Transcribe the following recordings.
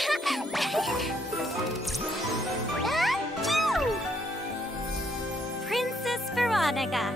Princess Veronica.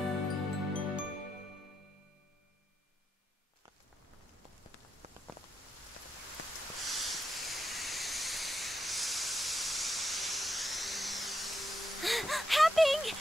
Happy!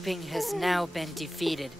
Egoping has now been defeated,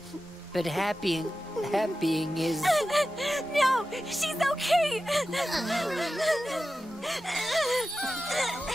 but happying, happying is. no, she's okay.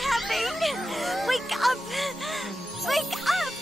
Happy, wake up! Wake up!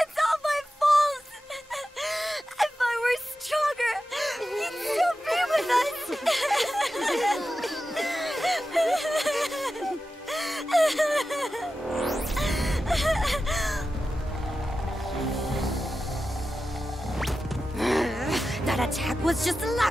it's all my fault. If I were stronger, you'd still be with us.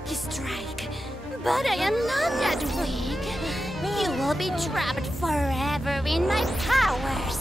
Lucky strike. But I am not that weak. You will be trapped forever in my powers.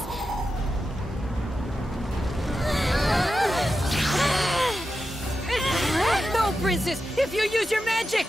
No, Princess! If you use your magic!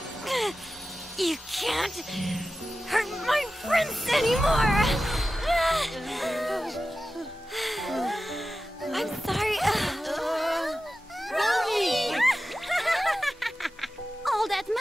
You can't hurt my friends anymore.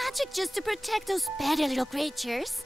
Magic just to protect those petty little creatures.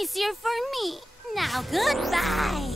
Easier for me. Now goodbye.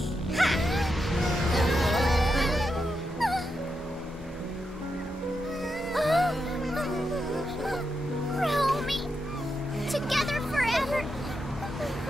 Romi, together forever.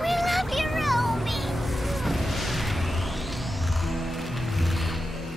We love you, Romi.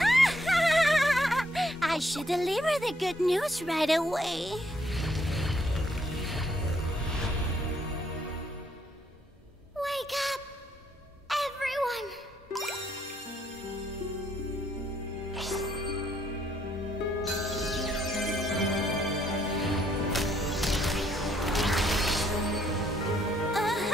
I should deliver the good news right away.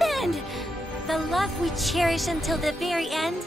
Happened? The love we cherish until the very end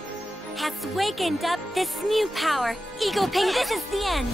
has wakened up this new power. Egoping, this is the end.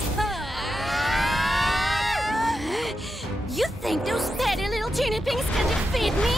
You think those petty little Teeniepings can defeat me?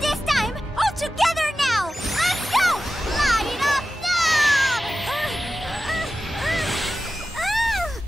This time, all together now! Let's go! Light it up now!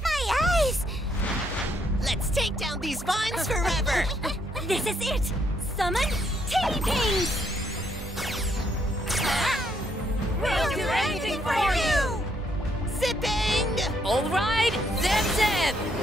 My eyes! Let's take down these vines forever! This is it! Summon Teeniepings! We'll do anything for you! Zipping! All right! Zeb Zeb!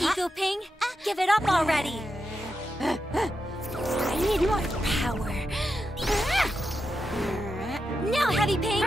Egoping, give it up already! I need more power. Now, Heavy Ping!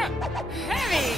Heavy!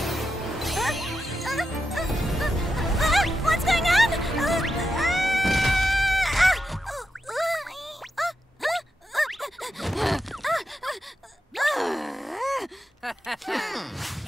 What's going on?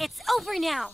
It's over now.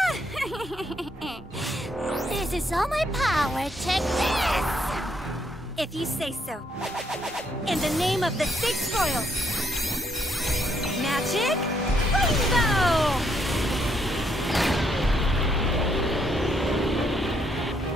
this is all my power. Check this. If you say so. In the name of the six royals, magic rainbow!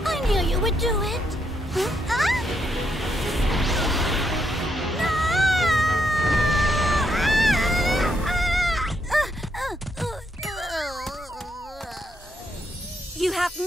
I knew you would do it. Huh?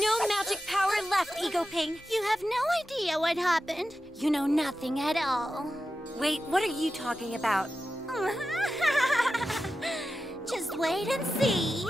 No magic power left, Egoping. You have no idea what happened. You know nothing at all. Wait, what are you talking about? Just wait and see.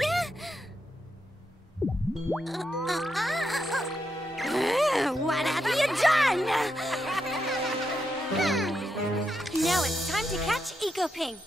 what have you done? now it's time to catch Egoping.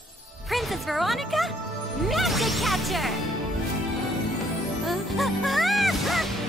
Princess Veronica, Magic Catcher!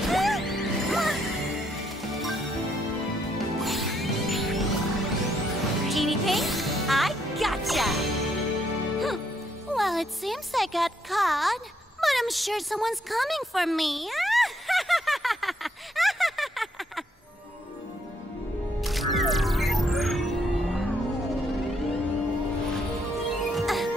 I got caught, but I'm sure someone's coming for me.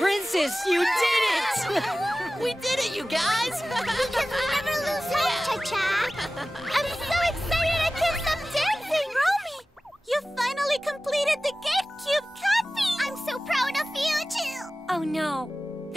Princess, you did it! We did it, you guys! Because we never lose hope, Cha-Cha. I'm so excited I can stop dancing! Romi, you finally completed the GateCube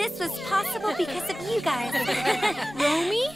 This was possible because of you guys. Romi?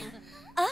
Uh?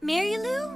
Mary Lou?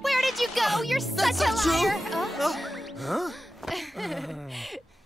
Where did you go? You're such That's a not true. liar! Huh?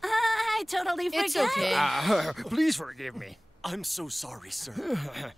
I totally forgot. It's okay. Uh, please forgive me. I'm so sorry, sir.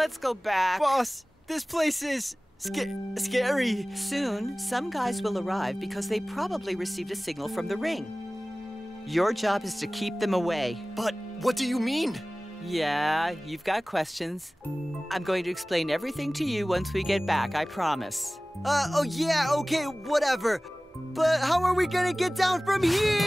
let's go back. Boss, this place is sca- scary. Soon, some guys will arrive because they probably received a signal from the ring. Your job is to keep them away. But what do you mean? Yeah, you've got questions. I'm going to explain everything to you once we get back, I promise. Uh, oh yeah, okay, whatever. But how are we gonna get down from here?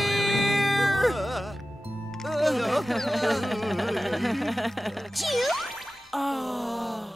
Uh,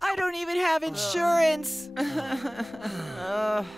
I don't even have insurance. Uh,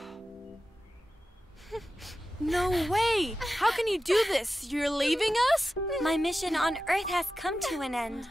No way! How can you do this? You're leaving us? My mission on Earth has come to an end.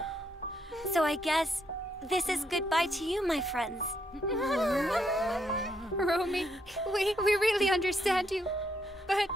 So I guess this is goodbye to you, my friends. Romi, we, we really understand you. But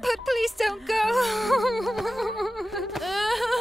but please don't go.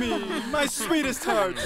Romi, my sweetest heart.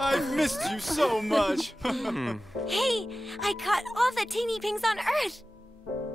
I've missed you so much. Hey, I caught all the Teeniepings on Earth!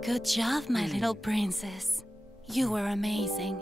Good job, my little princess. You were amazing.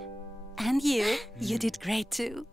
And you, you did great too.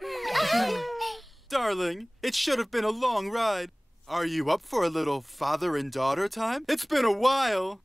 Darling, it should have been a long ride. Are you up for a little father and daughter time? It's been a while.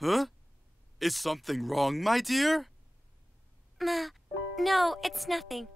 Huh? Is something wrong, my dear? Uh, no, it's nothing.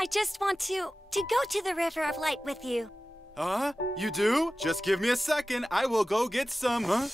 I just want to to go to the River of Light with you. Huh? You do? Just give me a second. I will go get some, huh?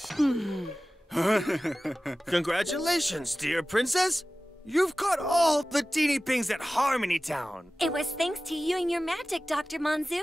Congratulations, dear princess. You've caught all the Teeniepings at Harmony Town. It was thanks to you and your magic, Dr. Manzu.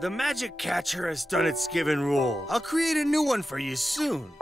The magic catcher has done its given role. I'll create a new one for you soon.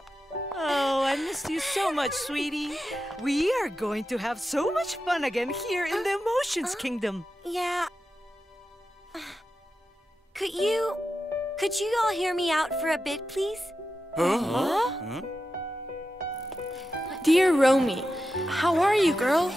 I missed you so much, sweetie. We are going to have so much fun again here in the Emotions uh, uh, Kingdom. Yeah. Could you could you all hear me out for a bit, please? Huh? Huh? Dear Romi, how are you, girl?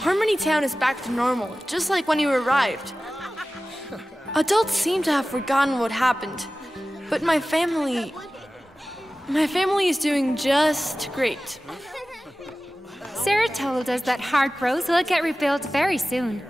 Harmony Town is back to normal, just like when you arrived. Adults seem to have forgotten what happened, but my family. My family is doing just great. Sarah told us that Heart Rose will get rebuilt very soon.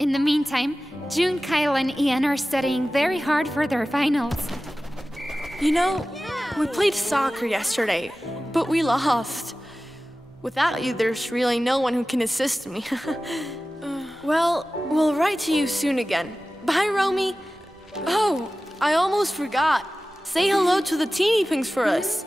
In the meantime, June, Kyle, and Ian are studying very hard for their finals. You know, we played soccer yesterday, but we lost. Without you, there's really no one who can assist me. well, we'll write to you soon again. Bye, Romi. Oh, I almost forgot. Say hello to the Teeniepings for us.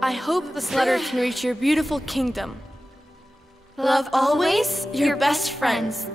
I hope this letter can reach your beautiful kingdom. Love always, your best friends.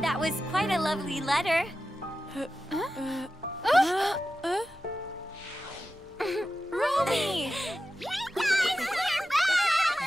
That was quite a lovely letter. Romi! Uh, uh, uh,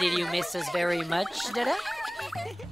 Did you miss us very much, Dada?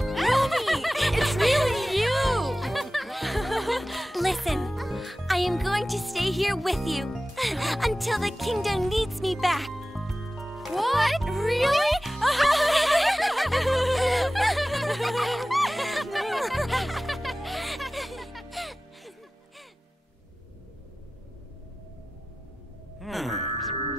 Romi, it's really you! Listen, I am going to stay here with you until the kingdom needs me back. What? Really?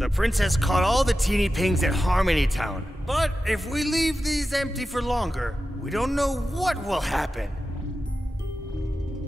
The princess caught all the Teeniepings at Harmony Town. But if we leave these empty for longer, we don't know what will happen.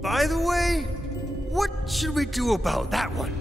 By the way, what should we do about that one?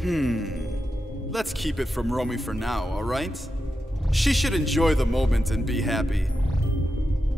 Hmm. Let's keep it from Romi for now, alright? She should enjoy the moment and be happy.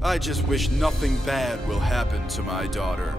I just wish nothing bad will happen to my daughter.